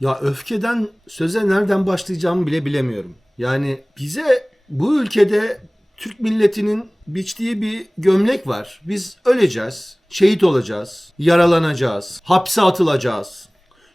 Ya öfkeden söze nereden başlayacağımı bile bilemiyorum. Yani bize bu ülkede Türk milletinin biçtiği bir gömlek var. Biz öleceğiz, şehit olacağız, yaralanacağız, hapse atılacağız.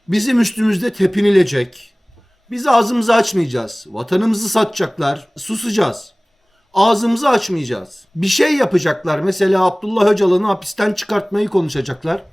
Bizim üstümüzde tepinilecek. Biz ağzımızı açmayacağız. Vatanımızı satacaklar, susacağız. Ağzımızı açmayacağız. Bir şey yapacaklar. Mesela Abdullah Öcalan'ı hapisten çıkartmayı konuşacaklar.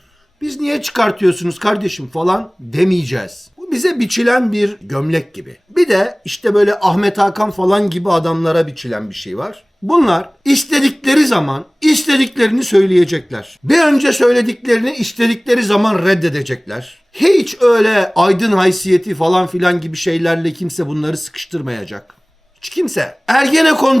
Biz niye çıkartıyorsunuz kardeşim falan demeyeceğiz. Bize biçilen bir gömlek gibi. Bir de işte böyle Ahmet Hakan falan gibi adamlara biçilen bir şey var. Bunlar istedikleri zaman istediklerini söyleyecekler. Bir önce söylediklerini istedikleri zaman reddedecekler. Hiç öyle aydın haysiyeti falan filan gibi şeylerle kimse bunları sıkıştırmayacak. Hiç kimse. Ergenekon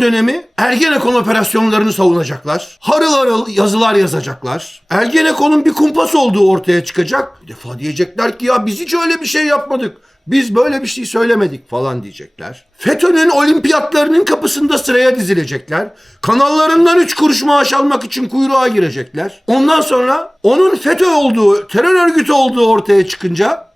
dönemi Ergenekon operasyonlarını savunacaklar. Harıl harıl yazılar yazacaklar. Ergenekon'un bir kumpas olduğu ortaya çıkacak. Bir defa diyecekler ki ya biz hiç öyle bir şey yapmadık. Biz böyle bir şey söylemedik falan diyecekler. FETÖ'nün olimpiyatlarının kapısında sıraya dizilecekler. Kanallarından 3 kuruş maaş almak için kuyruğa girecekler. Ondan sonra onun FETÖ olduğu, terör örgütü olduğu ortaya çıkınca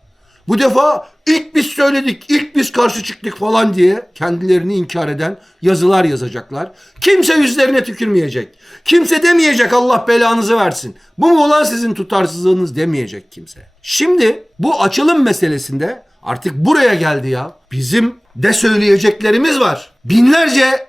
bu defa ilk biz söyledik, ilk biz karşı çıktık falan diye kendilerini inkar eden yazılar yazacaklar. Kimse yüzlerine tükürmeyecek. Kimse demeyecek Allah belanızı versin. Bu mu ulan sizin tutarsızlığınız demeyecek kimse. Şimdi bu açılım meselesinde artık buraya geldi ya. Bizim de söyleyeceklerimiz var. Binlerce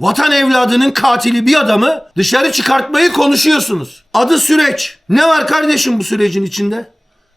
Vatan evladının katili bir adamı dışarı çıkartmayı konuşuyorsunuz. Adı süreç. Ne var kardeşim bu sürecin içinde?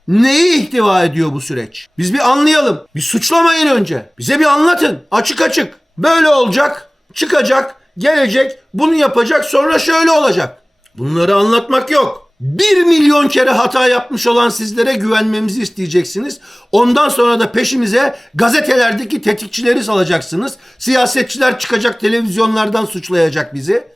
Neyi ihtiva ediyor bu süreç? Biz bir anlayalım. Bir suçlamayın önce. Bize bir anlatın. Açık açık. Böyle olacak, çıkacak, gelecek, bunu yapacak, sonra şöyle olacak. Bunları anlatmak yok. Bir milyon kere hata yapmış olan sizlere güvenmemizi isteyeceksiniz. Ondan sonra da peşimize gazetelerdeki tetikçileri salacaksınız. Siyasetçiler çıkacak televizyonlardan suçlayacak bizi.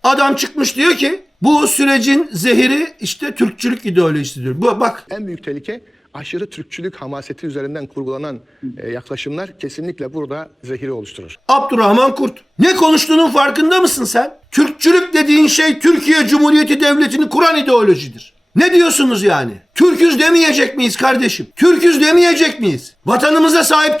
Adam çıkmış diyor ki bu sürecin zehiri işte Türkçülük ideolojisidir. Bu bak En büyük tehlike aşırı Türkçülük hamaseti üzerinden kurgulanan e, yaklaşımlar kesinlikle burada zehiri oluşturur. Abdurrahman Kurt. Ne konuştuğunun farkında mısın sen? Türkçülük dediğin şey Türkiye Cumhuriyeti Devleti'ni kuran ideolojidir. Ne diyorsunuz yani? Türküz demeyecek miyiz kardeşim? Türküz demeyecek miyiz? Vatanımıza sahip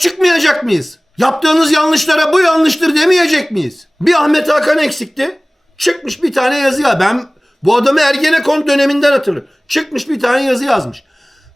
çıkmayacak mıyız? Yaptığınız yanlışlara bu yanlıştır demeyecek miyiz? Bir Ahmet Hakan eksikti. Çıkmış bir tane yazı ya. Ben bu adamı Ergenekon döneminden hatırlıyorum. Çıkmış bir tane yazı yazmış.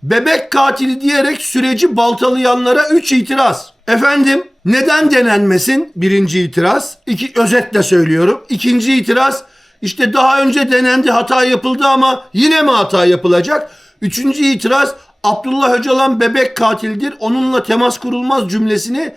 Bebek katili diyerek süreci baltalayanlara 3 itiraz. Efendim neden denenmesin? Birinci itiraz. İki, özetle söylüyorum. İkinci itiraz işte daha önce denendi hata yapıldı ama yine mi hata yapılacak? Üçüncü itiraz Abdullah Öcalan bebek katildir. Onunla temas kurulmaz cümlesini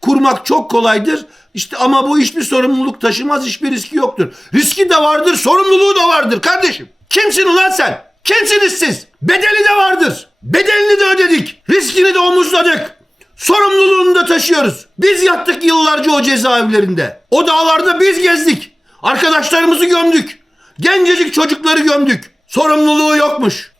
kurmak çok kolaydır. İşte ama bu hiçbir sorumluluk taşımaz, hiçbir riski yoktur. Riski de vardır, sorumluluğu da vardır kardeşim. Kimsin ulan sen? Kimsiniz siz? Bedeli de vardır. Bedelini de ödedik. Riskini de omuzladık. Sorumluluğunu da taşıyoruz. Biz yattık yıllarca o cezaevlerinde. O dağlarda biz gezdik. Arkadaşlarımızı gömdük. Gencecik çocukları gömdük. Sorumluluğu yokmuş.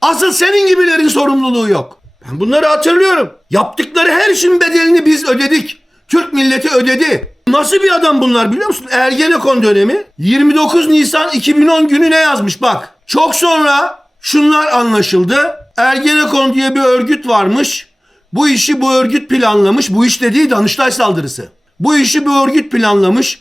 Asıl senin gibilerin sorumluluğu yok. Ben bunları hatırlıyorum. Yaptıkları her işin bedelini biz ödedik. Türk milleti ödedi. Nasıl bir adam bunlar biliyor musun? Ergenekon dönemi 29 Nisan 2010 günü ne yazmış bak. Çok sonra şunlar anlaşıldı. Ergenekon diye bir örgüt varmış. Bu işi bu örgüt planlamış. Bu iş dediği Danıştay saldırısı. Bu işi bu örgüt planlamış.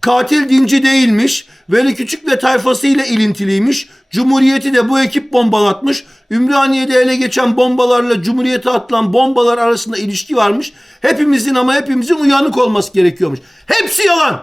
Katil dinci değilmiş. Veli Küçük ve tayfasıyla ilintiliymiş. Cumhuriyeti de bu ekip bombalatmış. Ümraniye'de ele geçen bombalarla Cumhuriyete atılan bombalar arasında ilişki varmış. Hepimizin ama hepimizin uyanık olması gerekiyormuş. Hepsi yalan.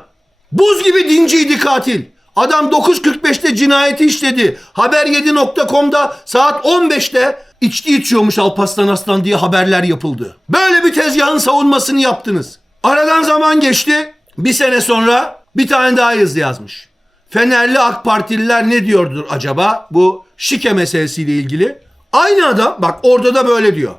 Buz gibi dinciydi katil. Adam 9.45'te cinayeti işledi. Haber7.com'da saat 15'te içki içiyormuş Alparslan Aslan diye haberler yapıldı. Böyle bir tezgahın savunmasını yaptınız. Aradan zaman geçti. Bir sene sonra bir tane daha yazı yazmış. Fenerli AK Partililer ne diyordur acaba bu şike meselesiyle ilgili? Aynı adam bak orada da böyle diyor.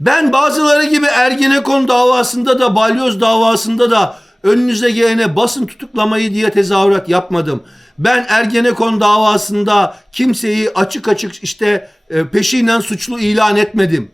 Ben bazıları gibi Ergenekon davasında da balyoz davasında da önünüze gelene basın tutuklamayı diye tezahürat yapmadım. Ben Ergenekon davasında kimseyi açık açık işte e, peşinen suçlu ilan etmedim.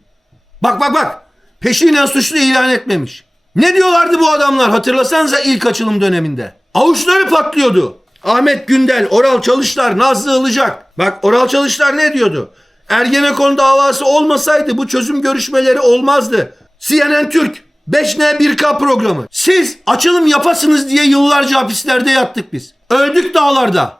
Bak bak bak. Peşinen suçlu ilan etmemiş. Ne diyorlardı bu adamlar hatırlasanıza ilk açılım döneminde. Avuçları patlıyordu. Ahmet Gündel, Oral Çalışlar, Nazlı Ilıcak. Bak Oral Çalışlar ne diyordu? Ergenekon davası olmasaydı bu çözüm görüşmeleri olmazdı. CNN Türk. 5N 1K programı. Siz açılım yapasınız diye yıllarca hapislerde yattık biz. Öldük dağlarda.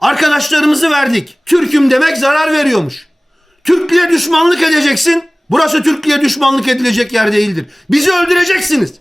Arkadaşlarımızı verdik. Türk'üm demek zarar veriyormuş. Türklüğe düşmanlık edeceksin. Burası Türklüğe düşmanlık edilecek yer değildir. Bizi öldüreceksiniz.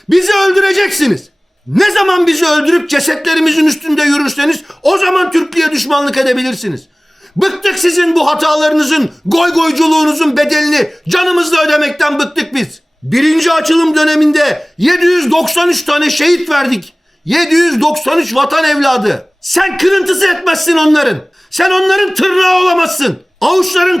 Bizi öldüreceksiniz. Ne zaman bizi öldürüp cesetlerimizin üstünde yürürseniz o zaman Türklüğe düşmanlık edebilirsiniz. Bıktık sizin bu hatalarınızın, goy goyculuğunuzun bedelini canımızla ödemekten bıktık biz. Birinci açılım döneminde 793 tane şehit verdik. 793 vatan evladı. Sen kırıntısı etmezsin onların. Sen onların tırnağı olamazsın. Avuçların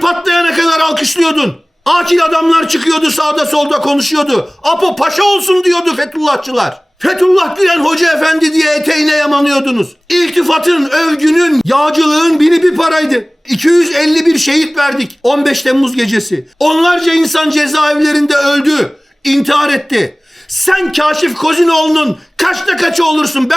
patlayana kadar alkışlıyordun. Akil adamlar çıkıyordu sağda solda konuşuyordu. Apo paşa olsun diyordu Fethullahçılar. Fethullah Gülen Hoca Efendi diye eteğine yamanıyordunuz. İltifatın, övgünün, yağcılığın bini bir paraydı. 251 şehit verdik 15 Temmuz gecesi. Onlarca insan cezaevlerinde öldü, intihar etti. Sen Kaşif Kozinoğlu'nun kaçta kaçı olursun be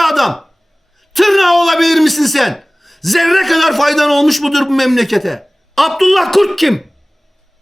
adam? Tırnağı olabilir misin sen? Zerre kadar faydan olmuş mudur bu memlekete? Abdullah Kurt kim?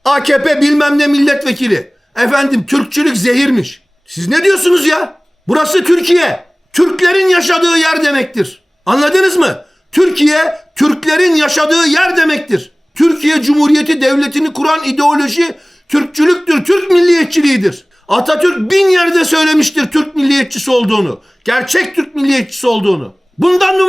AKP bilmem ne milletvekili. Efendim Türkçülük zehirmiş. Siz ne diyorsunuz ya? Burası Türkiye. Türklerin yaşadığı yer demektir. Anladınız mı? Türkiye Türklerin yaşadığı yer demektir. Türkiye Cumhuriyeti Devleti'ni kuran ideoloji Türkçülüktür, Türk milliyetçiliğidir. Atatürk bin yerde söylemiştir Türk milliyetçisi olduğunu. Gerçek Türk milliyetçisi olduğunu. Bundan mı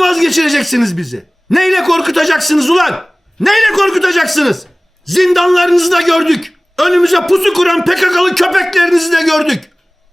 vazgeçireceksiniz bizi? Neyle korkutacaksınız ulan? Neyle korkutacaksınız? Zindanlarınızı da gördük. Önümüze pusu kuran PKK'lı köpeklerinizi de gördük.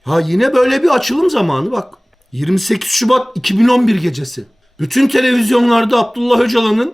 Ha yine böyle bir açılım zamanı bak. 28 Şubat 2011 gecesi. Bütün televizyonlarda Abdullah Öcalan'ın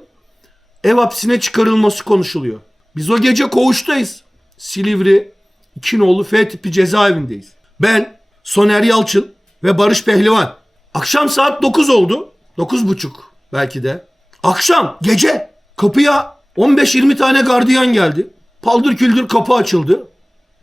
ev hapsine çıkarılması konuşuluyor. Biz o gece koğuştayız. Silivri, İkinoğlu F tipi cezaevindeyiz. Ben, Soner Yalçın ve Barış Pehlivan. Akşam saat 9 oldu. 9.30 belki de. Akşam, gece. Kapıya 15-20 tane gardiyan geldi. Paldır küldür kapı açıldı.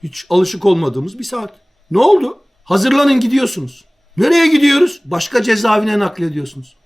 Hiç alışık olmadığımız bir saat. Ne oldu? Hazırlanın gidiyorsunuz. Nereye gidiyoruz? Başka cezaevine naklediyorsunuz.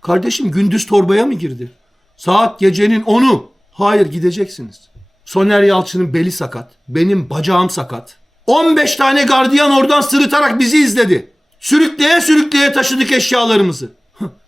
Kardeşim gündüz torbaya mı girdi? Saat gecenin 10'u. Hayır gideceksiniz. Soner Yalçın'ın beli sakat. Benim bacağım sakat. 15 tane gardiyan oradan sırıtarak bizi izledi. Sürükleye sürükleye taşıdık eşyalarımızı.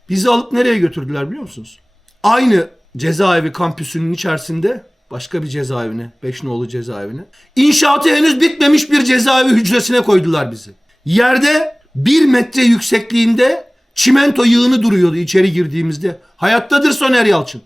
Bizi alıp nereye götürdüler biliyor musunuz? Aynı cezaevi kampüsünün içerisinde başka bir cezaevine, Beşnoğlu cezaevine. İnşaatı henüz bitmemiş bir cezaevi hücresine koydular bizi. Yerde bir metre yüksekliğinde çimento yığını duruyordu içeri girdiğimizde. Hayattadır Soner Yalçın.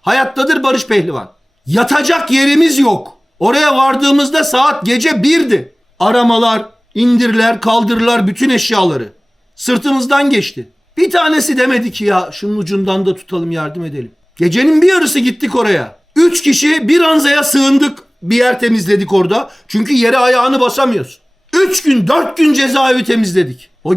Hayattadır Barış Pehlivan. Yatacak yerimiz yok. Oraya vardığımızda saat gece birdi. Aramalar, indirler, kaldırırlar bütün eşyaları. Sırtımızdan geçti. Bir tanesi demedi ki ya şunun ucundan da tutalım yardım edelim. Gecenin bir yarısı gittik oraya. Üç kişi bir anzaya sığındık. Bir yer temizledik orada. Çünkü yere ayağını basamıyorsun. Üç gün, dört gün cezaevi temizledik. O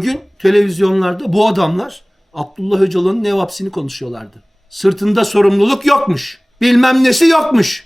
gün televizyonlarda bu adamlar Abdullah Öcalan'ın ev hapsini konuşuyorlardı. Sırtında sorumluluk yokmuş. Bilmem nesi yokmuş.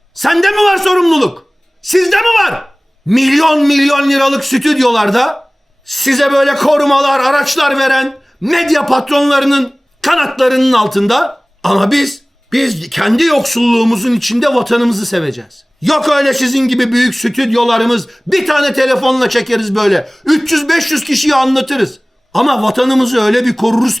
Sende mi var sorumluluk? Sizde mi var? Milyon milyon liralık stüdyolarda size böyle korumalar, araçlar veren medya patronlarının kanatlarının altında ama biz biz kendi yoksulluğumuzun içinde vatanımızı seveceğiz. Yok öyle sizin gibi büyük stüdyolarımız bir tane telefonla çekeriz böyle. 300-500 kişiyi anlatırız. Ama vatanımızı öyle bir koruruz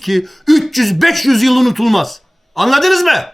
ki 300-500 yıl unutulmaz. Anladınız mı?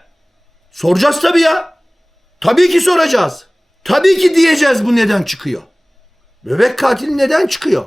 Soracağız tabii ya. Tabii ki soracağız. Tabii ki diyeceğiz bu neden çıkıyor. Bebek katili neden çıkıyor?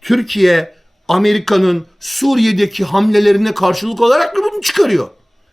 Türkiye Amerika'nın Suriye'deki hamlelerine karşılık olarak mı bunu çıkarıyor?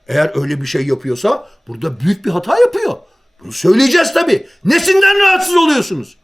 Eğer öyle bir şey yapıyorsa burada büyük bir hata yapıyor. Bunu söyleyeceğiz tabii. Nesinden rahatsız oluyorsunuz?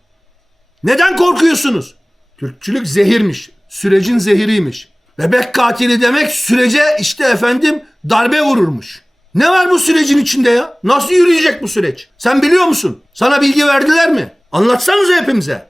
Neden korkuyorsunuz? Türkçülük zehirmiş. Sürecin zehiriymiş. Bebek katili demek sürece işte efendim darbe vururmuş. Ne var bu sürecin içinde ya? Nasıl yürüyecek bu süreç? Sen biliyor musun? Sana bilgi verdiler mi? Anlatsanıza hepimize.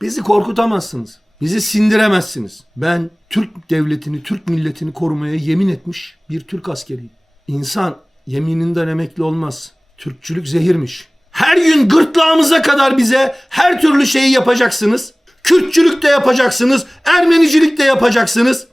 Bizi korkutamazsınız. Bizi sindiremezsiniz. Ben Türk devletini, Türk milletini korumaya yemin etmiş bir Türk askeriyim. İnsan yemininden emekli olmaz. Türkçülük zehirmiş. Her gün gırtlağımıza kadar bize her türlü şeyi yapacaksınız. Kürtçülük de yapacaksınız. Ermenicilik de yapacaksınız.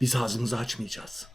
Biz ağzımızı açmayacağız.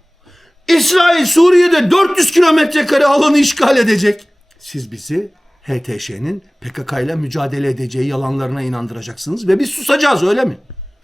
İsrail Suriye'de 400 kilometre kare alanı işgal edecek. Siz bizi HTŞ'nin PKK ile mücadele edeceği yalanlarına inandıracaksınız ve biz susacağız öyle mi?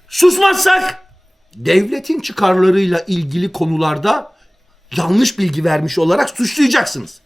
Susmazsak devletin çıkarlarıyla ilgili konularda yanlış bilgi vermiş olarak suçlayacaksınız.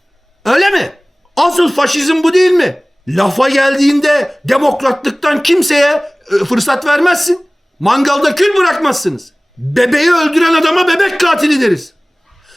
Öyle mi? Asıl faşizm bu değil mi? Lafa geldiğinde demokratlıktan kimseye e, fırsat vermezsin. Mangalda kül bırakmazsınız. Bebeği öldüren adama bebek katili deriz.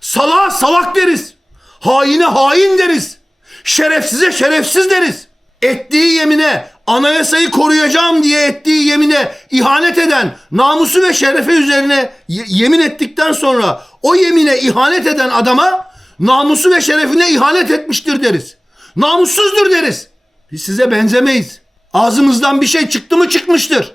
Salağa salak deriz. Haine hain deriz. Şerefsize şerefsiz deriz. Ettiği yemine, anayasayı koruyacağım diye ettiği yemine ihanet eden, namusu ve şerefe üzerine ye- yemin ettikten sonra o yemine ihanet eden adama namusu ve şerefine ihanet etmiştir deriz. Namussuzdur deriz. Biz size benzemeyiz. Ağzımızdan bir şey çıktı mı çıkmıştır.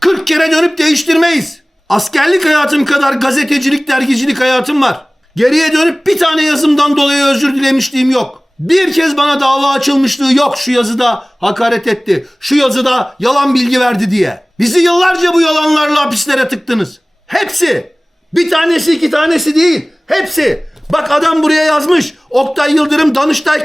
40 kere dönüp değiştirmeyiz. Askerlik hayatım kadar gazetecilik, dergicilik hayatım var. Geriye dönüp bir tane yazımdan dolayı özür dilemişliğim yok. Bir kez bana dava açılmışlığı yok şu yazıda hakaret etti. Şu yazıda yalan bilgi verdi diye. Bizi yıllarca bu yalanlarla hapislere tıktınız. Hepsi. Bir tanesi iki tanesi değil. Hepsi. Bak adam buraya yazmış. Oktay Yıldırım Danıştay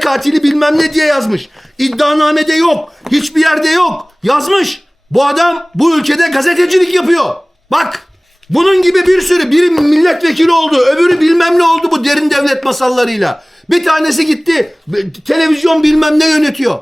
katili bilmem ne diye yazmış. İddianamede yok. Hiçbir yerde yok. Yazmış. Bu adam bu ülkede gazetecilik yapıyor. Bak bunun gibi bir sürü biri milletvekili oldu, öbürü bilmem ne oldu bu derin devlet masallarıyla. Bir tanesi gitti televizyon bilmem ne yönetiyor.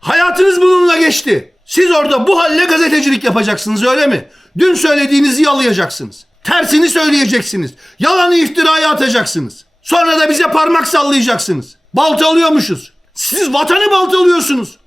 Hayatınız bununla geçti. Siz orada bu halle gazetecilik yapacaksınız öyle mi? Dün söylediğinizi yalayacaksınız. Tersini söyleyeceksiniz. Yalanı iftiraya atacaksınız. Sonra da bize parmak sallayacaksınız. Baltalıyormuşuz. Siz vatanı baltalıyorsunuz.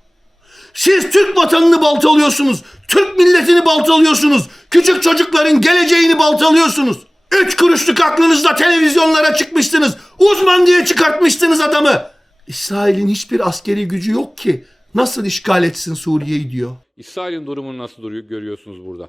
Siz Türk vatanını baltalıyorsunuz. Türk milletini baltalıyorsunuz. Küçük çocukların geleceğini baltalıyorsunuz. Üç kuruşluk aklınızla televizyonlara çıkmışsınız. Uzman diye çıkartmışsınız adamı. İsrail'in hiçbir askeri gücü yok ki. Nasıl işgal etsin Suriye'yi diyor. İsrail'in durumunu nasıl duruyor, görüyorsunuz burada?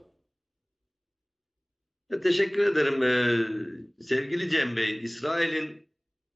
Ya, Teşekkür ederim Ee, sevgili Cem Bey. İsrail'in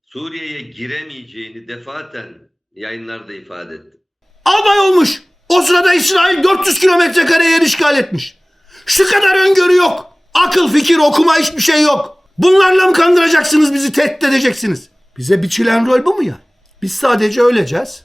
Suriye'ye giremeyeceğini defaten yayınlarda ifade etti. Albay olmuş. O sırada İsrail 400 kilometre kare yer işgal etmiş. Şu kadar öngörü yok. Akıl, fikir, okuma hiçbir şey yok. Bunlarla mı kandıracaksınız bizi, tehdit edeceksiniz? Bize biçilen rol bu mu ya? Biz sadece öleceğiz.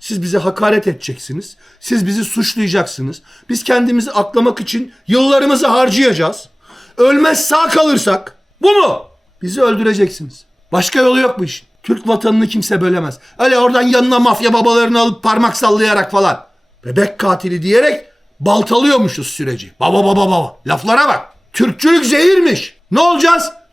Siz bize hakaret edeceksiniz. Siz bizi suçlayacaksınız. Biz kendimizi aklamak için yıllarımızı harcayacağız. Ölmez sağ kalırsak bu mu? Bizi öldüreceksiniz. Başka yolu yok bu işin. Türk vatanını kimse bölemez. Öyle oradan yanına mafya babalarını alıp parmak sallayarak falan. Bebek katili diyerek baltalıyormuşuz süreci. Baba baba baba. Laflara bak. Türkçülük zehirmiş. Ne olacağız?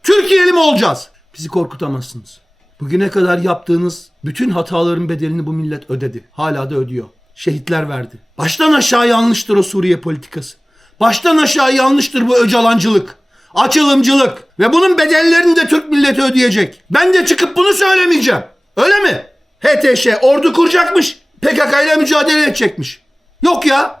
Türkiye'li mi olacağız? Bizi korkutamazsınız. Bugüne kadar yaptığınız bütün hataların bedelini bu millet ödedi. Hala da ödüyor. Şehitler verdi. Baştan aşağı yanlıştır o Suriye politikası. Baştan aşağı yanlıştır bu öcalancılık. Açılımcılık. Ve bunun bedellerini de Türk milleti ödeyecek. Ben de çıkıp bunu söylemeyeceğim. Öyle mi? HTŞ ordu kuracakmış. PKK ile mücadele edecekmiş. Yok ya.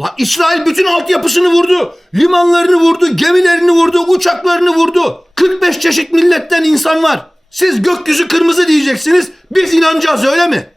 La İsrail bütün altyapısını vurdu. Limanlarını vurdu, gemilerini vurdu, uçaklarını vurdu. 45 çeşit milletten insan var. Siz gökyüzü kırmızı diyeceksiniz. Biz inanacağız öyle mi?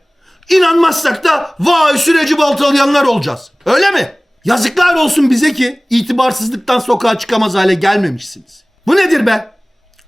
İnanmazsak da vay süreci baltalayanlar olacağız. Öyle mi? Yazıklar olsun bize ki itibarsızlıktan sokağa çıkamaz hale gelmemişsiniz. Bu nedir be?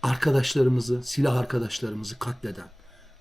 Arkadaşlarımızı, silah arkadaşlarımızı katleden,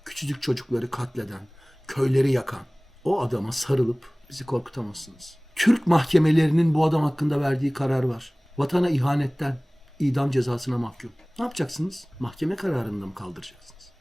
küçücük çocukları katleden, köyleri yakan o adama sarılıp bizi korkutamazsınız. Türk mahkemelerinin bu adam hakkında verdiği karar var. Vatana ihanetten idam cezasına mahkum. Ne yapacaksınız? Mahkeme kararında mı kaldıracaksınız?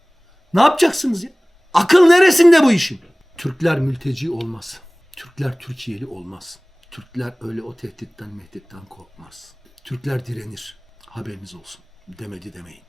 Ne yapacaksınız ya? Akıl neresinde bu işin? Türkler mülteci olmaz. Türkler Türkiye'li olmaz. Türkler öyle o tehditten mehditten korkmaz. Türkler direnir. Haberiniz olsun. Demedi demeyin.